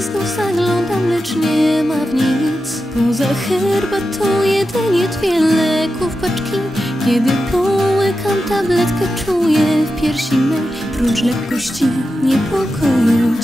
znów zaglądam, lecz nie ma w niej nic. Poza herbatą jedynie dwie leków paczki Kiedy połykam tabletkę czuję w piersi mej Prócz lekkości niepokoju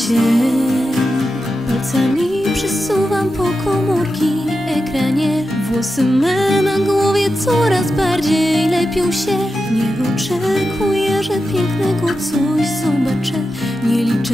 Palcami przesuwam po komórki ekranie. Włosy me na głowie coraz bardziej lepią się. Nie oczekuję, że pięknego coś zobaczę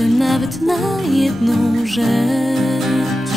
Nawet na jedną rzecz.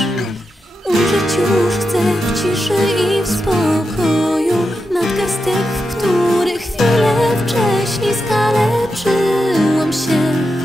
Umrzeć już chcę w ciszy i w spokoju. Nadgarstek, w który chwilę wcześniej skaleczyłam się.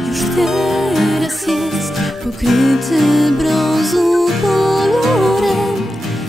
Już teraz jest pokryty brązu kolorem.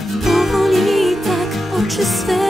Powoli tak oczy swe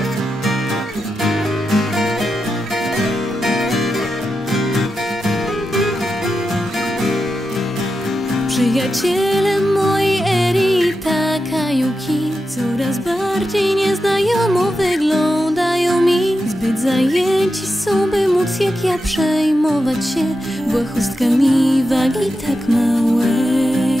Przyjaciele mojej Eri Takayuki Coraz bardziej nieznajomo wyglądają mi. Zbyt zajęci są, by móc jak ja przejmować się Błahostkami wagi tak małej.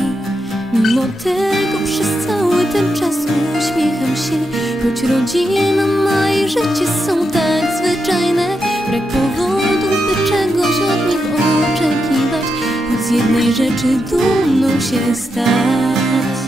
Mimo tego przez cały ten czas uśmiecham się Choć rodzina ma i życie są tak zwyczajne. Brak powodów, by czegoś od nich oczekiwać Choć z jednej rzeczy dumną się stać.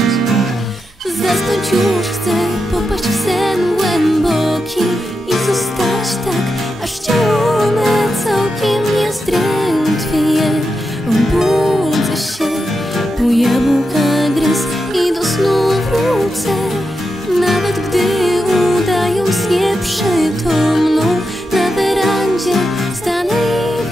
Zasnąć już chcę, popaść w sen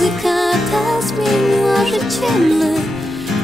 muzyka ta zmieniła życie me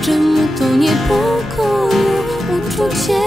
Czemu to niepokoju uczucie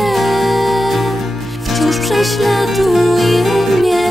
Wciąż prześladuje mnie.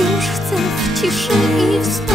Już chcę w ciszy i w spokoju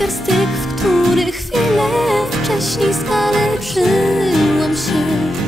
Nadgarstek, w który chwilę wcześniej skaleczyłam się.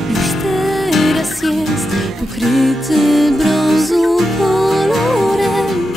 Już teraz jest pokryty brązu kolorem.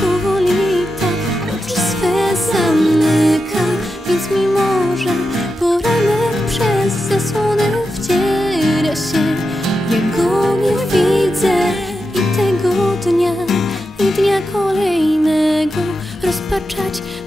Powoli tak oczy swe zamykam Więc mimo, że poranek przez zasłonę wdziera się Ja go nie widzę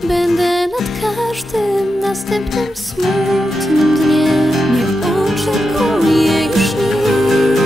Będę nad każdym następnym smutnym dniem. Nie oczekuję już nic.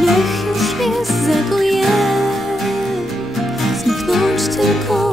Niech już nie zaguje Zniknąć tylko